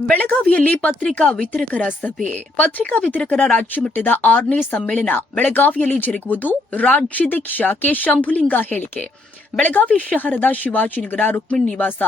ಬೆಳಗಾವಿಯಲ್ಲಿ ಪತ್ರಿಕಾ ವಿತರಕರ ಸಭೆ. ಪತ್ರಿಕಾ ವಿತರಕರ ರಾಜ್ಯಮಟ್ಟದ ಆರನೇ ಸಮ್ಮೇಳನ ಬೆಳಗಾವಿಯಲ್ಲಿ ಜರುಗುವುದು ರಾಜ್ಯಾಧ್ಯಕ್ಷ ಕೆ. ಶಂಭುಲಿಂಗ ಹೇಳಿಕೆ. ಬೆಳಗಾವಿ ಶಹರದ ಶಿವಾಜಿನಗರ ರುಕ್ಮಿಣಿ ನಿವಾಸ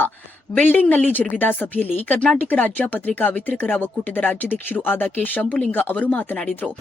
ಬಿಲ್ಡಿಂಗ್ನಲ್ಲಿ ಜರುಗಿದ ಸಭೆಯಲ್ಲಿ ಕರ್ನಾಟಕ ರಾಜ್ಯ ಪತ್ರಿಕಾ ವಿತರಕರ ಒಕ್ಕೂಟದ ರಾಜ್ಯಾಧ್ಯಕ್ಷರು ಆದ ಕೆ. ಶಂಭುಲಿಂಗ ಅವರು ಮಾತನಾಡಿದರು.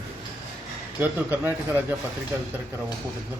ಇವತ್ತು ಕರ್ನಾಟಕ ರಾಜ್ಯ ಪತ್ರಿಕಾ ವಿತರಕರ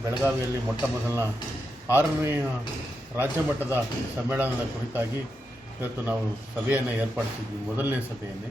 ಬೆಳಗಾವಿಯಲ್ಲಿ ಮೊಟ್ಟ ಮೊದಲನ ಆರನೇ ರಾಜ್ಯ ಮಟ್ಟದ ಸಮ್ಮೇಳನದ ಕುರಿತಾಗಿ ಇವತ್ತು ನಾವು ಸಭೆಯನ್ನು ಏರ್ಪಡಿಸಿದ್ವಿ ಮೊದಲನೇ ಸಭೆಯಲ್ಲಿ.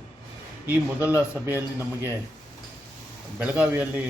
ಈ ಮೊದಲ ಸಭೆಯಲ್ಲಿ ನಮಗೆ ಬೆಳಗಾವಿಯಲ್ಲಿ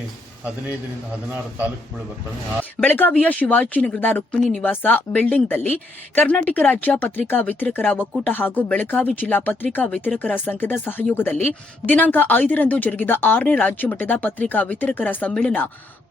ಹದಿನೈದರಿಂದ ಹದಿನಾರು ತಾಲೂಕುಗಳು ಬರ್ತವೆ. ಬೆಳಗಾವಿಯ ಶಿವಾಜಿನಗರದ ರುಕ್ಮಿಣಿ ನಿವಾಸ ಬಿಲ್ಡಿಂಗ್ನಲ್ಲಿ ಕರ್ನಾಟಕ ರಾಜ್ಯ ಪತ್ರಿಕಾ ವಿತರಕರ ಒಕ್ಕೂಟ ಹಾಗೂ ಬೆಳಗಾವಿ ಜಿಲ್ಲಾ ಪತ್ರಿಕಾ ವಿತರಕರ ಸಂಘದ ಸಹಯೋಗದಲ್ಲಿ ದಿನಾಂಕ ಐದರಂದು ಜರುಗಿದ ಆರನೇ ರಾಜ್ಯ ಮಟ್ಟದ ಪತ್ರಿಕಾ ವಿತರಕರ ಸಮ್ಮೇಳನ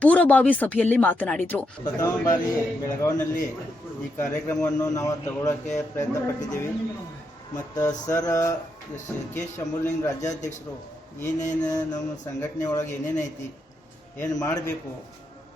ಪೂರ್ವಭಾವಿ ಸಭೆಯಲ್ಲಿ ಮಾತನಾಡಿದರು. ಪ್ರಥಮ ಬಾರಿ ಬೆಳಗಾವಿನಲ್ಲಿ ಈ ಕಾರ್ಯಕ್ರಮವನ್ನು ನಾವು ತಗೊಳ್ಳೋಕೆ ಪ್ರಯತ್ನ ಪಟ್ಟಿದ್ದೀವಿ ಮತ್ತು ಸರ್ ಕೆ ಶಂಭುಲಿಂಗ್ ರಾಜ್ಯಾಧ್ಯಕ್ಷರು ಏನೇನು ನಮ್ಮ ಸಂಘಟನೆ ಒಳಗೆ ಏನೇನೈತಿ ಏನು ಮಾಡಬೇಕು?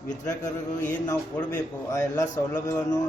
ವಿತರಕರಿಗೂ ಏನು ನಾವು ಕೊಡಬೇಕು? ಆ ಎಲ್ಲ ಸೌಲಭ್ಯವನ್ನು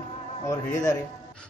ಅವ್ರು ಹೇಳಿದ್ದಾರೆ.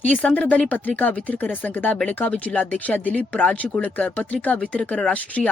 ಈ ಸಂದರ್ಭದಲ್ಲಿ ಪತ್ರಿಕಾ ವಿತರಕರ ಸಂಘದ ಬೆಳಗಾವಿ ಜಿಲ್ಲಾಧ್ಯಕ್ಷ ದಿಲೀಪ್ ರಾಜಗುಳಕರ್ ಪತ್ರಿಕಾ ವಿತರಕರ ರಾಷ್ಟ್ರೀಯ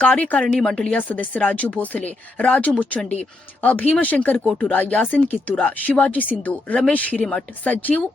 ಕಾರ್ಯಕಾರಿಣಿ ಮಂಡಳಿಯ ಸದಸ್ಯ ರಾಜು ಭೋಸಲೆ, ರಾಜು ಮುಚ್ಚಂಡಿ, ಭೀಮಶಂಕರ್ ಕೋಟೂರ, ಯಾಸಿನ್ ಕಿತ್ತೂರ, ಶಿವಾಜಿ ಸಿಂಧು, ರಮೇಶ್ ಹಿರೇಮಠ್ ಸಜ್ಜೀವ್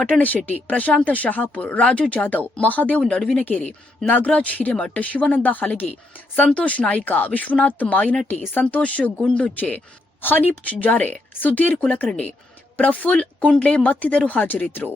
ಪಟ್ಟಣಶೆಟ್ಟಿ ಪ್ರಶಾಂತ ಶಹಾಪುರ್, ರಾಜು ಜಾಧವ್, ಮಹಾದೇವ್ ನಡುವಿನಕೇರಿ, ನಾಗರಾಜ್ ಹಿರೇಮಠ್, ಶಿವಾನಂದ ಹಲಗಿ, ಸಂತೋಷ್ ನಾಯ್ಕ, ವಿಶ್ವನಾಥ್ ಮಾಯನಟ್ಟಿ, ಸಂತೋಷ್ ಗುಂಡುಚ್ಚೆ ಹನೀಪ್ ಜಾರೆ, ಸುಧೀರ್ ಕುಲಕರ್ಣಿ, ಪ್ರಫುಲ್ ಕುಂಡ್ಲೆ ಮತ್ತಿತರರು ಹಾಜರಿದ್ದರು.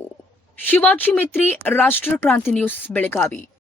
ಶಿವಾಜಿ ಮಿತ್ರಿ ರಾಷ್ಟ್ರಕ್ರಾಂತಿ ನ್ಯೂಸ್ ಬೆಳಗಾವಿ.